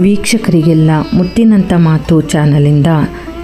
ವೀಕ್ಷಕರಿಗೆಲ್ಲ ಮುತ್ತಿನಂಥ ಮಾತು ಚಾನಲಿಂದ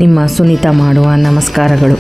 ನಿಮ್ಮ ಸುನೀತಾ ಮಾಡುವ ನಮಸ್ಕಾರಗಳು.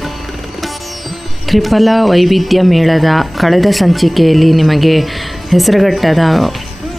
ತ್ರಿಫಲ ವೈವಿಧ್ಯ ಮೇಳದ ಕಳೆದ ಸಂಚಿಕೆಯಲ್ಲಿ ನಿಮಗೆ ಹೆಸರುಗಟ್ಟದ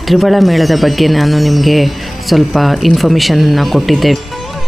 ತ್ರಿಫಲ ಮೇಳದ ಬಗ್ಗೆ ನಾನು ನಿಮಗೆ ಸ್ವಲ್ಪ ಇನ್ಫಾರ್ಮೇಷನನ್ನು ಕೊಟ್ಟಿದ್ದೆ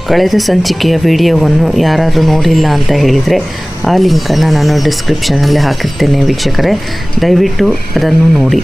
ಕಳೆದ ಸಂಚಿಕೆಯ ವಿಡಿಯೋವನ್ನು ಯಾರಾದರೂ ನೋಡಿಲ್ಲ ಅಂತ ಹೇಳಿದರೆ ಆ ಲಿಂಕನ್ನು ನಾನು ಡಿಸ್ಕ್ರಿಪ್ಷನಲ್ಲಿ ಹಾಕಿರ್ತೇನೆ ವೀಕ್ಷಕರೇ. ದಯವಿಟ್ಟು ಅದನ್ನು ನೋಡಿ.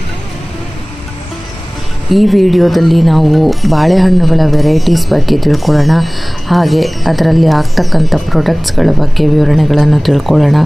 ಈ ವಿಡಿಯೋದಲ್ಲಿ ನಾವು ಬಾಳೆಹಣ್ಣುಗಳ ವೆರೈಟೀಸ್ ಬಗ್ಗೆ ತಿಳ್ಕೊಳ್ಳೋಣ. ಹಾಗೆ ಅದರಲ್ಲಿ ಆಗ್ತಕ್ಕಂಥ ಪ್ರಾಡಕ್ಟ್ಸ್ಗಳ ಬಗ್ಗೆ ವಿವರಣೆಗಳನ್ನು ತಿಳ್ಕೊಳ್ಳೋಣ.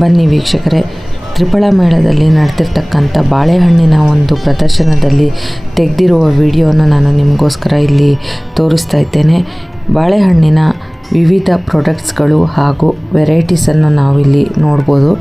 ಬನ್ನಿ ವೀಕ್ಷಕರೇ ತ್ರಿಪಳ ಮೇಳದಲ್ಲಿ ನಡೆದಿರ್ತಕ್ಕಂಥ ಬಾಳೆಹಣ್ಣಿನ ಒಂದು ಪ್ರದರ್ಶನದಲ್ಲಿ ತೆಗೆದಿರುವ ವಿಡಿಯೋನ ನಾನು ನಿಮಗೋಸ್ಕರ ಇಲ್ಲಿ ತೋರಿಸ್ತಾ ಇದ್ದೇನೆ. ಬಾಳೆಹಣ್ಣಿನ ವಿವಿಧ ಪ್ರಾಡಕ್ಟ್ಸ್ಗಳು ಹಾಗೂ ವೆರೈಟೀಸನ್ನು ನಾವಿಲ್ಲಿ ನೋಡ್ಬೋದು.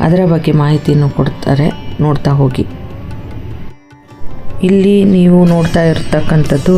ಅದರ ಬಗ್ಗೆ ಮಾಹಿತಿಯನ್ನು ಕೊಡ್ತಾರೆ, ನೋಡ್ತಾ ಹೋಗಿ. ಇಲ್ಲಿ ನೀವು ನೋಡ್ತಾ ಇರ್ತಕ್ಕಂಥದ್ದು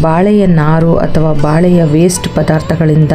ಬಾಳೆಯ ನಾರು ಅಥವಾ ಬಾಳೆಯ ವೇಸ್ಟ್ ಪದಾರ್ಥಗಳಿಂದ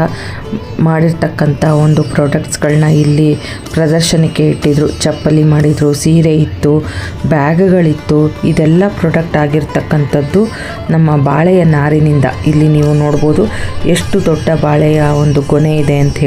ಮಾಡಿರ್ತಕ್ಕಂಥ ಒಂದು ಪ್ರಾಡಕ್ಟ್ಸ್ಗಳನ್ನ ಇಲ್ಲಿ ಪ್ರದರ್ಶನಕ್ಕೆ ಇಟ್ಟಿದ್ರು. ಚಪ್ಪಲಿ ಮಾಡಿದರು, ಸೀರೆ ಇತ್ತು, ಬ್ಯಾಗ್ಗಳಿತ್ತು. ಇದೆಲ್ಲ ಪ್ರಾಡಕ್ಟ್ ಆಗಿರ್ತಕ್ಕಂಥದ್ದು ನಮ್ಮ ಬಾಳೆಯ ನಾರಿನಿಂದ. ಇಲ್ಲಿ ನೀವು ನೋಡ್ಬೋದು ಎಷ್ಟು ದೊಡ್ಡ ಬಾಳೆಯ ಒಂದು ಗೊನೆ ಇದೆ ಅಂತ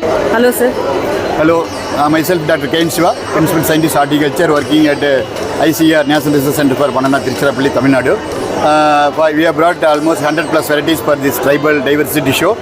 Hello, sir. Hello, uh, myself Dr. K. N. Shiva, Principal Scientist Horticulture, working at uh, ICR National Research Center for Banana Tiruchirappalli, Tamil Nadu. Uh, we have brought almost 100 plus varieties for this tribal diversity show.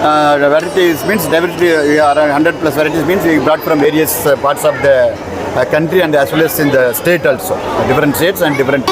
Uh, varieties means diversity, uh, 100 plus varieties means we brought from various uh, parts of the uh, country and as well as in the state also, different states and different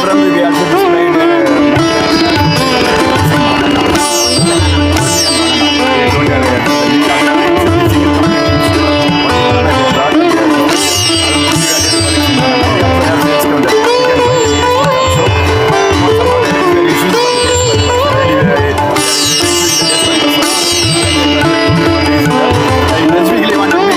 from the,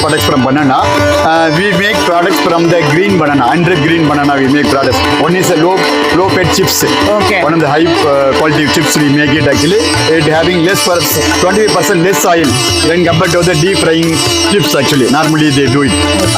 products from banana. Uh, we make products from the green banana, under green banana we make products. One is a low low fat chips. Okay. One of the high uh, quality chips we make it actually. It having less per 20% less oil when compared to the deep frying chips actually. Normally they do it.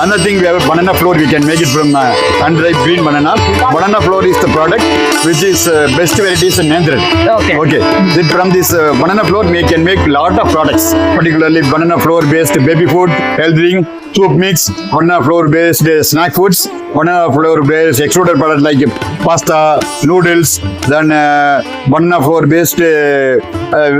Another thing we have a banana flour we can make it from uh, unripe green banana. Banana flour is the product which is uh, best varieties in Andhra. Okay. Okay. Then from this uh, banana flour, we can make lot of products, particularly banana flour based baby food, drink, soup mix, banana flour based uh, snack foods, banana flour based extruded products like pasta, noodles, then uh, banana flour based. Uh, uh,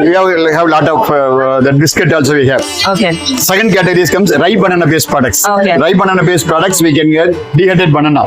we have, have lot of uh, the biscuit also we have. Okay Second category comes ripe banana based products. Okay. Ripe banana based products we can get dehydrated banana.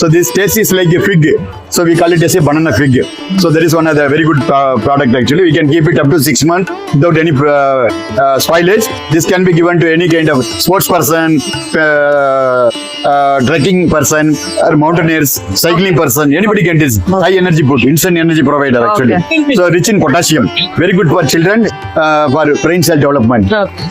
So this taste is like a fig. So we call it as a banana fig. So that is one of the very good uh, product actually. We can keep it up to six months without any uh, uh, spoilage. This can be given to any kind of sports person, uh, uh, trekking person, or mountaineers, cycling person. Anybody can this high energy food, instant energy provider actually. Okay. So rich in potassium, very good for children uh, for brain cell development. Okay.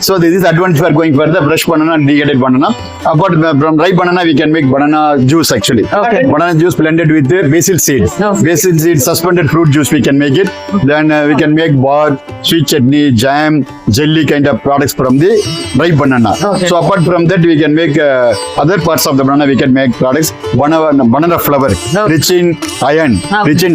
So this is advantage for going for the fresh banana and dehydrated banana. Apart from ripe banana, we can make banana juice actually. Okay. Banana juice blended with the basil seeds. Okay. Basil seeds suspended fruit juice we can make it. Then uh, we can make bar, sweet chutney, jam, jelly kind of products from the ripe banana. Okay. So apart from that, we can make uh, other parts of the banana. We can make products. Banana, banana flour, rich in iron, Okay. rich in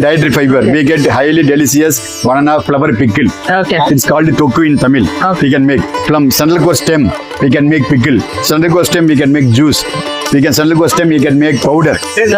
dietary fiber. We get highly delicious banana flour pickle. Okay. It's called tokku in Tamil. Okay. We can make from sandalwood stem. We can make pickle. Sandalwood stem. We can make juice. We can sandalwood stem. We can make powder.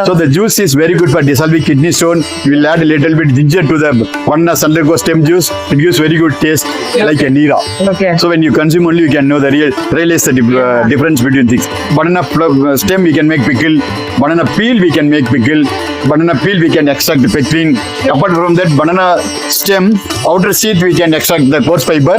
So the juice is very good for dissolving kidney stone. We'll add a little bit ginger to the banana sandalwood stem juice. It gives very good taste, like a nira. Okay. So when you consume only, you can know the real realize the uh, difference between things. Banana uh, stem we can make pickle. Banana peel we can make pickle. Banana peel we can extract the pectin. Apart from that, banana stem outer sheath we can extract the coarse fiber.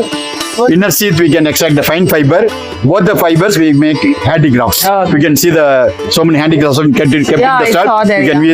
Inner sheath we can extract the fine fiber. Both the fibers we make handicrafts. Okay. We can see the so many handicrafts we kept, kept Yeah, in the I start. saw that, We can yeah. see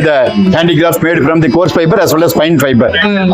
the handicrafts made from the coarse fiber as well as fine fiber.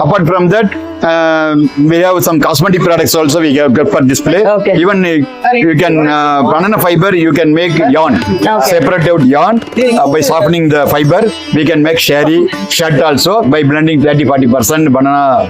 Apart from that, um, we have some cosmetic products also we have got for display. Okay. Even uh, you can uh, banana fiber you can make yarn. Okay. Separate out yarn uh, by softening the fiber. We can make sherry shirt also by blending 30 40 percent banana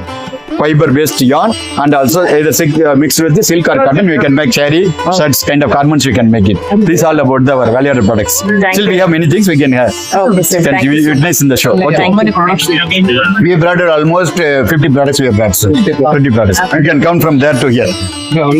fiber based yarn and also either silk, uh, mixed with the silk or cotton we can make cherry shirts kind of garments we can make it. These all about the our value added products. Thank Still we have many things we can have. Okay, sir. Can Thank you. you witness in the show. Okay. Thank you. We have brought almost uh, 50 products we have brought, sir. 50 products. You can count from there to here.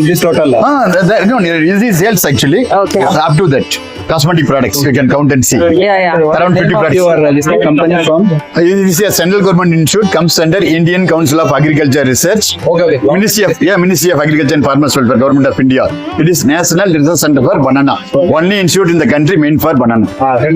this total. Ah, that, that, no, this is sales actually. Okay. Up to that. Cosmetic products, you can count and see. Yeah, yeah. Around 50 products. You are listed company from? Uh, This is a central government institute, comes under Indian Council of Agriculture Research. Okay, okay. Ministry of yeah, Ministry of Agriculture and Farmers Welfare, Government of India. It is National Research Center for Banana. Only institute in the country meant for banana.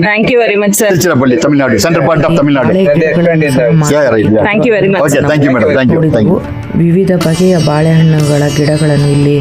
Thank you very much, sir. Tiruchirappalli, Tamil Nadu, central part of Tamil ಬಾಳೆ Nadu. ಗಿಡಗಳನ್ನು ಸಹ ಮಾಡಿ Yeah, right. Yeah. Thank you very much. Okay, thank you, madam. Thank you. Thank you. ನೋಡಿದೆವು ವಿವಿಧ ಬಗೆಯ ಬಾಳೆಹಣ್ಣುಗಳ ಗಿಡಗಳನ್ನು ಇಲ್ಲಿ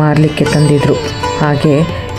ಮಾರಲಿಕ್ಕೆ ತಂದಿದ್ರು ಹಾಗೆ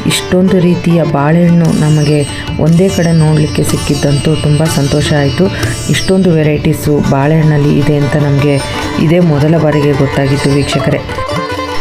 ಇಷ್ಟೊಂದು ರೀತಿಯ ಬಾಳೆಹಣ್ಣು ನಮಗೆ ಒಂದೇ ಕಡೆ ನೋಡಲಿಕ್ಕೆ ಸಿಕ್ಕಿದ್ದಂತೂ ತುಂಬ ಸಂತೋಷ ಆಯಿತು. ಇಷ್ಟೊಂದು ವೆರೈಟೀಸು ಬಾಳೆಹಣ್ಣಲ್ಲಿ ಇದೆ ಅಂತ ನಮಗೆ ಇದೇ ಮೊದಲ ಬಾರಿಗೆ ಗೊತ್ತಾಗಿತ್ತು ವೀಕ್ಷಕರೇ.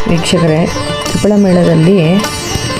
ವೀಕ್ಷಕರೇ ಕುಪ್ಪಳ ಮೇಳದಲ್ಲಿ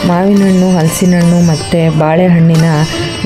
ಮಾವಿನ ಹಣ್ಣು ಹಲಸಿನ ಹಣ್ಣು ಮತ್ತು ಬಾಳೆಹಣ್ಣಿನ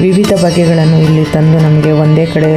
ವಿವಿಧ ಬಗೆಗಳನ್ನು ಇಲ್ಲಿ ತಂದು ನಮಗೆ ಒಂದೇ ಕಡೆ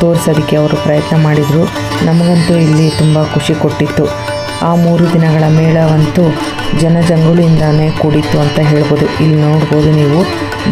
ತೋರಿಸೋದಕ್ಕೆ ಅವರು ಪ್ರಯತ್ನ ಮಾಡಿದರು. ನಮಗಂತೂ ಇಲ್ಲಿ ತುಂಬ ಖುಷಿ ಕೊಟ್ಟಿತ್ತು. ಆ ಮೂರು ದಿನಗಳ ಮೇಳವಂತೂ ಜನಜಂಗುಳಿಯಿಂದಾನೇ ಕೂಡಿತ್ತು ಅಂತ ಹೇಳ್ಬೋದು. ಇಲ್ಲಿ ನೋಡ್ಬೋದು ನೀವು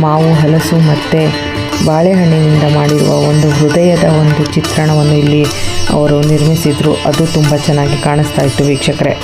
ಮಾವು, ಹಲಸು ಮತ್ತು ಬಾಳೆಹಣ್ಣಿನಿಂದ ಮಾಡಿರುವ ಒಂದು ಹೃದಯದ ಒಂದು ಚಿತ್ರಣವನ್ನು ಇಲ್ಲಿ ಅವರು ನಿರ್ಮಿಸಿದರು. ಅದು ತುಂಬ ಚೆನ್ನಾಗಿ ಕಾಣಿಸ್ತಾ ಇತ್ತು ವೀಕ್ಷಕರೇ.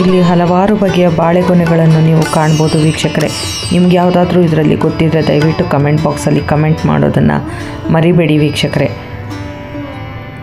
ಇಲ್ಲಿ ಹಲವಾರು ಬಗೆಯ ಬಾಳೆಗೊನೆಗಳನ್ನು ನೀವು ಕಾಣ್ಬೋದು ವೀಕ್ಷಕರೇ. ನಿಮ್ಗೆ ಯಾವುದಾದ್ರೂ ಇದರಲ್ಲಿ ಗೊತ್ತಿದ್ದರೆ ದಯವಿಟ್ಟು ಕಮೆಂಟ್ ಬಾಕ್ಸಲ್ಲಿ ಕಮೆಂಟ್ ಮಾಡೋದನ್ನು ಮರಿಬೇಡಿ ವೀಕ್ಷಕರೇ.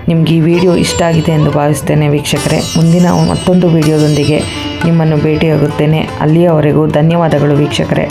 ನಿಮ್ಗೆ ಈ ವಿಡಿಯೋ ಇಷ್ಟ ಆಗಿದೆ ಎಂದು ಭಾವಿಸ್ತೇನೆ ವೀಕ್ಷಕರೇ. ಮುಂದಿನ ಮತ್ತೊಂದು ವಿಡಿಯೋದೊಂದಿಗೆ ನಿಮ್ಮನ್ನು ಭೇಟಿಯಾಗುತ್ತೇನೆ. ಅಲ್ಲಿಯವರೆಗೂ ಧನ್ಯವಾದಗಳು ವೀಕ್ಷಕರೇ.